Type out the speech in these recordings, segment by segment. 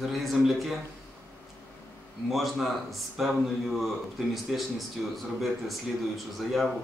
Дорогі земляки, можна з певною оптимістичністю зробити слідуючу заяву,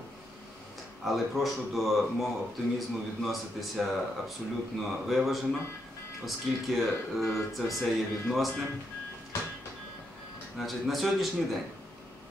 але прошу до мого оптимізму відноситися абсолютно виважено, оскільки е, це все є відносним. Значить, на сьогоднішній день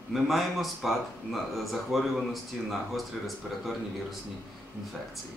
ми маємо спад на е, захворюваності на гострі респіраторні вірусні інфекції.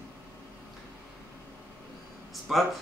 Спад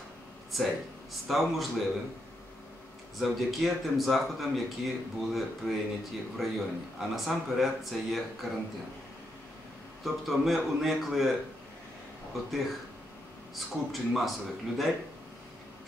цей став можливим завдяки тим заходам, які були прийняті в районі. А насамперед це є карантин. Тобто ми уникли отих скупчень масових людей,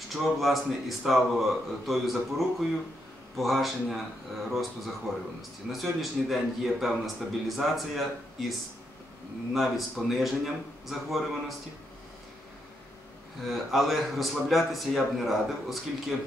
що власне і стало е, тою запорукою погашення е, росту захворюваності. На сьогоднішній день є певна стабілізація із навіть з пониженням захворюваності. Е, Але розслаблятися я б не радив, оскільки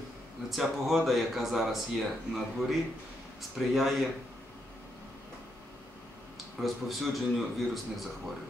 ця погода, яка зараз є на дворі, сприяє розповсюдженню вірусних захворювань.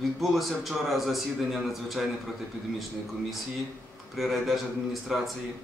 Відбулося вчора засідання надзвичайної протиепідемічної комісії при райдержадміністрації.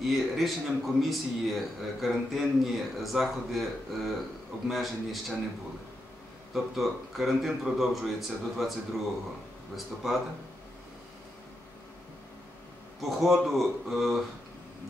І рішенням комісії е, карантинні заходи е, обмежені ще не були. Тобто карантин продовжується до 22 листопада. По ходу е,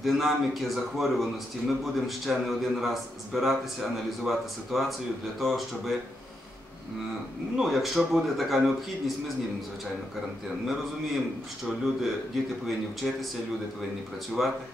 динаміки захворюваності ми будемо ще не один раз збиратися, аналізувати ситуацію для того, щоб, е, ну, якщо буде така необхідність, ми знімемо, звичайно, карантин. Ми розуміємо, що люди, діти повинні вчитися, люди повинні працювати.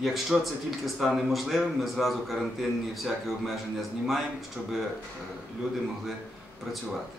Якщо це тільки стане можливим, ми зразу карантинні всякі обмеження знімаємо, щоб е, люди могли працювати.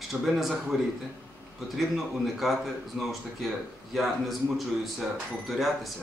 Щоби не захворіти, потрібно уникати, знову ж таки, я не змучуюся повторятися,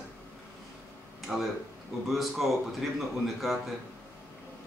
але обов'язково потрібно уникати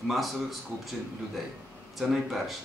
масових скупчень людей. Це найперше.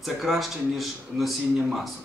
Це краще, ніж носіння масок.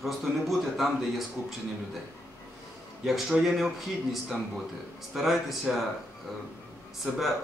Просто не бути там, де є скупчення людей. Якщо є необхідність там бути, старайтеся е, себе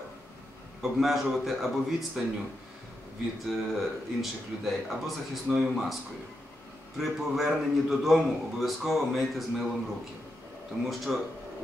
обмежувати або відстанню від е, інших людей, або захисною маскою. При поверненні додому обов'язково мийте з милом руки, тому що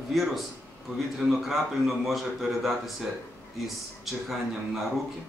вірус повітряно-крапельно може передатися із чиханням на руки,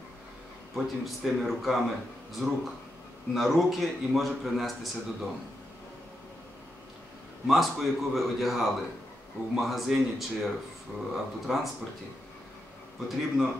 потім з тими руками з рук на руки і може принестися додому. Маску, яку ви одягали в магазині чи в автотранспорті, потрібно,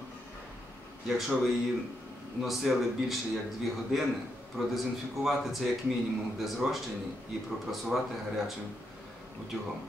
якщо ви її носили більше як 2 години, продезінфікувати це як мінімум в дезрозчині і пропрасувати гарячим утюгом.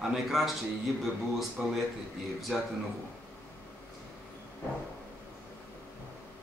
А найкраще її би було спалити і взяти нову.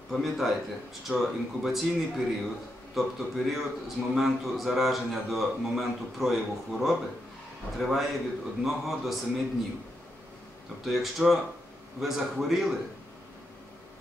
Пам'ятайте, що інкубаційний період, тобто період з моменту зараження до моменту прояву хвороби, триває від 1 до 7 днів. Тобто, якщо ви захворіли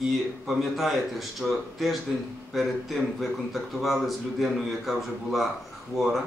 і пам'ятаєте, що тиждень перед тим ви контактували з людиною, яка вже була хвора,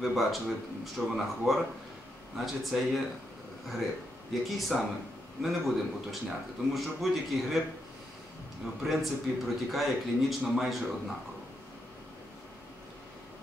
ви бачили, що вона хвора, значить це є грип. Який саме? Ми не будемо уточняти, тому що будь-який грип в принципі протікає клінічно майже однаково.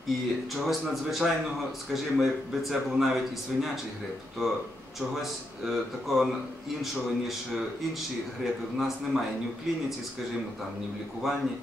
І чогось надзвичайного, скажімо, якби це був навіть і свинячий грип, то чогось е, такого іншого, ніж е, інші грипи, в нас немає ні в клініці, скажімо, там, ні в лікуванні,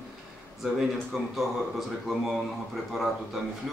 за винятком того розрекламованого препарату Таміфлю,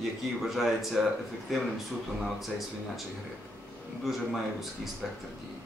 який вважається ефективним суто на цей свинячий грип. Дуже має вузький спектр дії.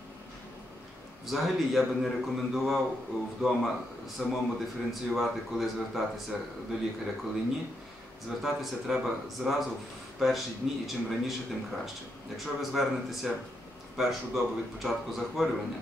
Взагалі я би не рекомендував вдома самому диференціювати, коли звертатися до лікаря, коли ні. Звертатися треба зразу в перші дні і чим раніше, тим краще. Якщо ви звернетеся в першу добу від початку захворювання,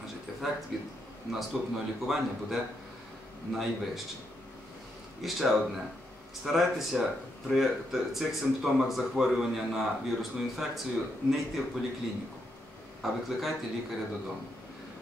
значить ефект від наступного лікування буде найвищий. І ще одне. Старайтеся при цих симптомах захворювання на вірусну інфекцію не йти в поліклініку а викликайте лікаря додому.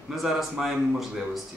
Ми зараз маємо можливості.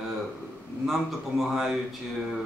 Е, Нам допомагають е,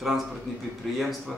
транспортні підприємства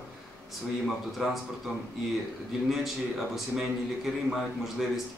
своїм автотранспортом і дільничі або сімейні лікарі мають можливість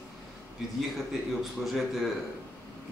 під'їхати і обслужити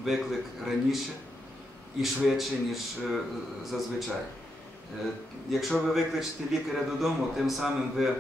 виклик раніше і швидше, ніж е, зазвичай. Е, Якщо ви викличете лікаря додому, тим самим ви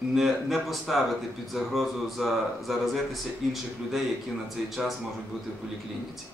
не, не поставите під загрозу за, заразитися інших людей, які на цей час можуть бути в поліклініці.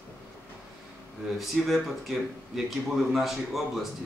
Е, Всі випадки, які були в нашій області,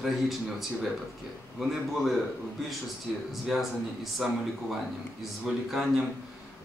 трагічні оці випадки, вони були в більшості зв'язані із самолікуванням, із зволіканням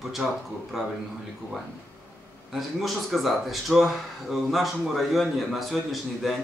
початку правильного лікування. Значить, мушу сказати, що е, в нашому районі на сьогоднішній день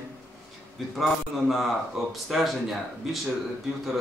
відправлено на обстеження більше, півтора,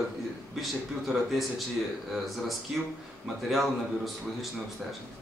більше півтора тисячі е, зразків матеріалу на вірусологічне обстеження.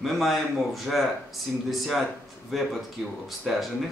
Ми маємо вже 70 випадків обстежених.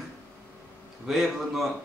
Виявлено,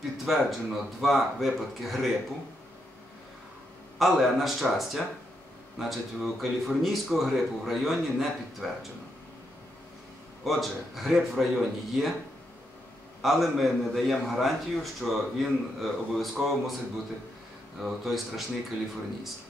підтверджено два випадки грипу. Але, на щастя, значить, каліфорнійського грипу в районі не підтверджено. Отже, грип в районі є, але ми не даємо гарантію, що він е, обов'язково мусить бути е, той страшний каліфорнійський.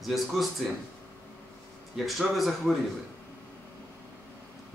В зв'язку з цим, якщо ви захворіли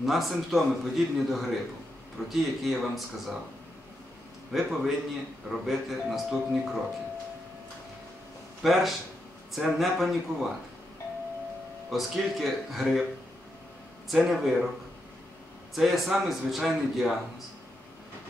на симптоми подібні до грипу, про ті, які я вам сказав, ви повинні робити наступні кроки. Перше це не панікувати, оскільки грип це не вирок, це є самий звичайний діагноз.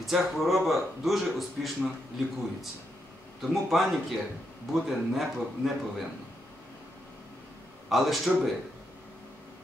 І ця хвороба дуже успішно лікується. Тому паніки бути не повинно. Але щоби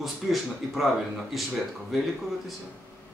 успішно і правильно і швидко вилікуватися,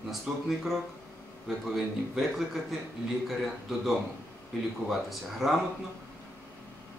наступний крок ви повинні викликати лікаря додому і лікуватися грамотно,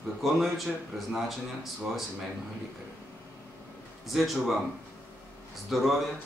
виконуючи призначення свого сімейного лікаря. Зичу вам здоров'я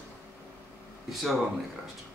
і всього вам найкращого.